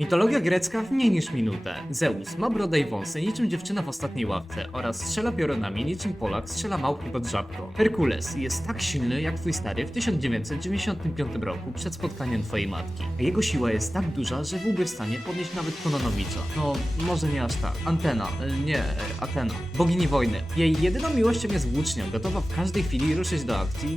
Mitologia grecka w mniej niż minutę. Zeus ma brodę i wąsy niczym dziewczyna w ostatniej ławce oraz strzela piorunami niczym Polak strzela małpki pod żabką. Herkules jest tak silny jak twój stary w 1995 roku przed spotkaniem twojej matki. Jego siła jest tak duża, że byłby w stanie podnieść nawet Kononowicza. No, może nie aż tak. Antena, y, nie, y, Atena. Bogini wojny. Jej jedyną miłością jest włócznia, gotowa w każdej chwili ruszyć do akcji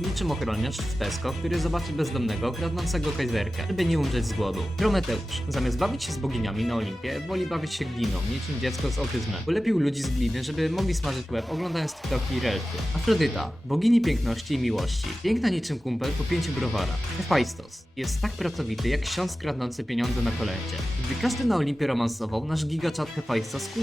niczym ochroniarz w Tesco, który zobaczy bezdomnego kradnącego kajzerkę, żeby nie umrzeć z głodu. Prometeusz, zamiast bawić się z boginiami na Olimpie, woli bawić się gliną, niczym dziecko z autyzmem. Ulepił ludzi z gliny, żeby mogli smażyć łeb oglądając TikToki i relty. Afrodyta, bogini piękności i miłości. Piękna niczym kumpel po pięciu browarach. Hephaistos, jest tak pracowity jak ksiądz kradnący pieniądze na kolędzie. Gdy każdy na Olimpie romansował, nasz gigaczat Hephaistos skuł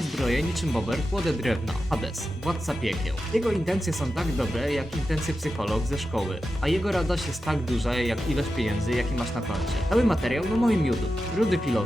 zbroję niczym bober kłodę drewna. Hades, władca piekieł. Jego intencje są tak dobre, jak intencje psycholog ze szkoły, a jego radość jest tak duża, jak ilość pieniędzy, jakie masz na koncie. Cały materiał na moim YouTube. Rudy filozof.